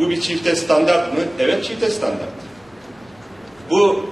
Bu bir çifte standart mı? Evet çifte standart. Bu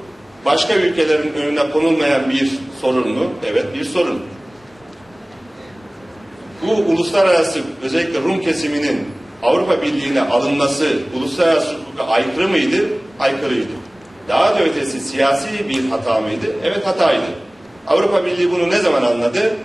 başka ülkelerin önüne konulmayan bir sorun mu? Evet bir sorun. Bu uluslararası özellikle Rum kesiminin Avrupa Birliği'ne alınması uluslararası hukuka aykırı mıydı? Aykırıydı. Daha da ötesi siyasi bir hata mıydı? Evet hataydı. Avrupa Birliği bunu ne zaman anladı?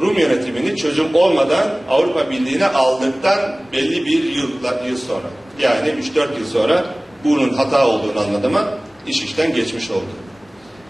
Rum yönetimini çözüm olmadan Avrupa Birliği'ne aldıktan belli bir yıl, yıl sonra. Yani 3-4 yıl sonra bunun hata olduğunu anladı ama iş işten geçmiş oldu.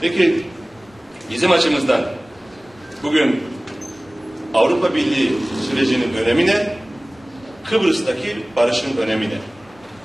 Peki bizim açımızdan bugün Avrupa Birliği sürecinin önemi ne? Kıbrıs'taki barışın önemi ne?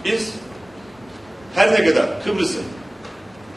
Biz her ne kadar Kıbrıs'ın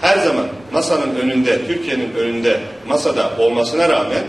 her zaman masanın önünde, Türkiye'nin önünde masada olmasına rağmen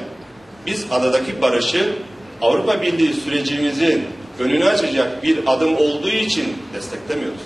biz adadaki barışı Avrupa Birliği sürecimizin önünü açacak bir adım olduğu için desteklemiyoruz.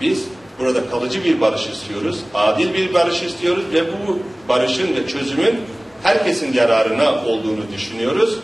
Biz burada kalıcı bir barış istiyoruz, adil bir barış istiyoruz ve bu barışın ve çözümün herkesin yararına olduğunu düşünüyoruz.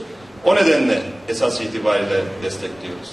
O nedenle esas itibariyle destekliyoruz.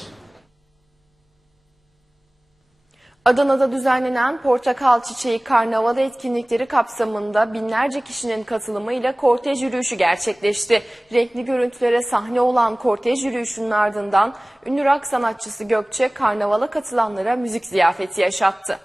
Adana'da düzenlenen Portakal Çiçeği Karnavalı etkinlikleri kapsamında binlerce kişinin katılımıyla kortej yürüyüşü gerçekleşti. Renkli görüntülere sahne olan kortej yürüyüşünün ardından ünlü rock sanatçısı Gökçe karnavala katılanlara müzik ziyafeti yaşattı.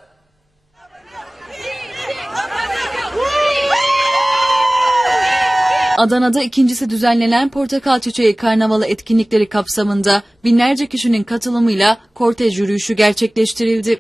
Adana'da ikincisi düzenlenen Portakal Çiçeği Karnavalı etkinlikleri kapsamında binlerce kişinin katılımıyla kortej yürüyüşü gerçekleştirildi.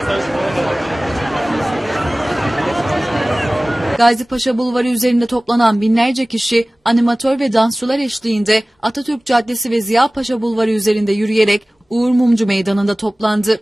Gazi Paşa Bulvarı üzerinde toplanan binlerce kişi animatör ve dansçılar eşliğinde Atatürk Caddesi ve Ziya Paşa Bulvarı üzerinde yürüyerek Uğur Mumcu Meydanı'nda toplandı.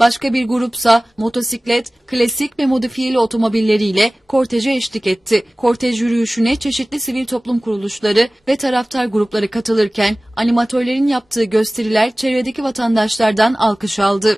Başka bir grupsa motosiklet, klasik ve modifiyeli otomobilleriyle korteje eşlik etti. Kortej yürüyüşüne çeşitli sivil toplum kuruluşları ve taraftar grupları katılırken animatörlerin yaptığı gösteriler çevredeki vatandaşlardan alkış aldı.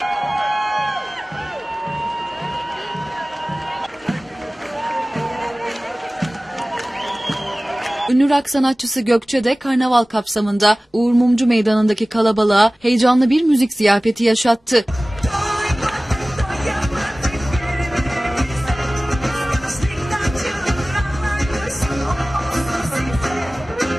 Ünlü rock sanatçısı Gökçe de karnaval kapsamında Uğur Mumcu Meydanı'ndaki kalabalığa heyecanlı bir müzik ziyafeti yaşattı.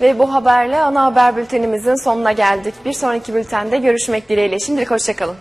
Ve bu haberle ana haber bültenimizin sonuna geldik. Bir sonraki bültende görüşmek dileğiyle. Şimdilik hoşçakalın.